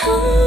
home.